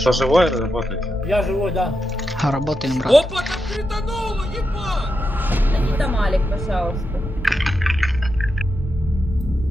Что, живой работает? Я живой, да. Работаем, брат. Опа, там критануло, ебать! Анита Малик, пожалуйста.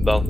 Дал.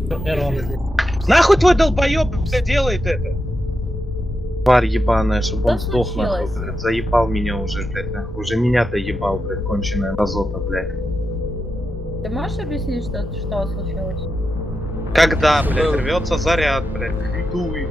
Нахуй твой долбоеб блядь, делает это? Тварь ебаная, чтобы он Что сдох нахуй, блядь. Заебал меня уже, блядь, нахуй. Уже меня-то ебал, блядь, конченая разота, блядь. Ты можешь объяснить, что, что случилось? Когда, блядь, рвется заряд, блядь, дуй.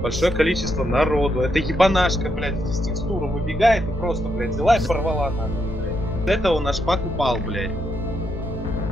Большое количество народу. Это ебанашка, блядь, из текстуры выбегает и просто, блядь, взяла и порвала нахуй, блядь. С этого наш пак упал, блядь.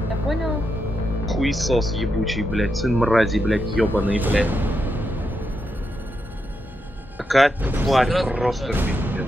Я понял. Хуесос ебучий, блядь, сын мрази, блядь, ебаный, блядь. Какая тварь просто пиздец.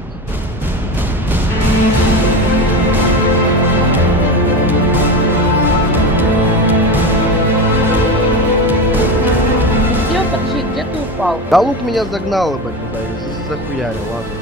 Упал? Да лук меня загнал, ебать, за- захуярил, ладно.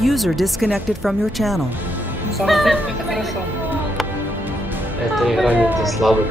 User disconnected from your channel. Это хорошо. Это игра не для слабых.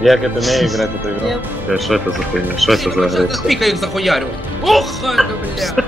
Я как умею играть эту игру. Бля, Что это за хуйня? Что это за игра? спика их захуярю. Ох, это, бля.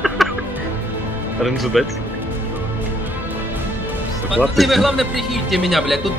Ренджидать? Пацаны, вы главное прихильте меня, блядь, тут...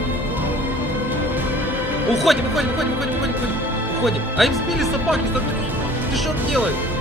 Уходим, уходим, уходим, уходим, уходим, уходим. Уходим. А им сбили собаки, смотри. Ты что делаешь?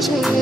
change.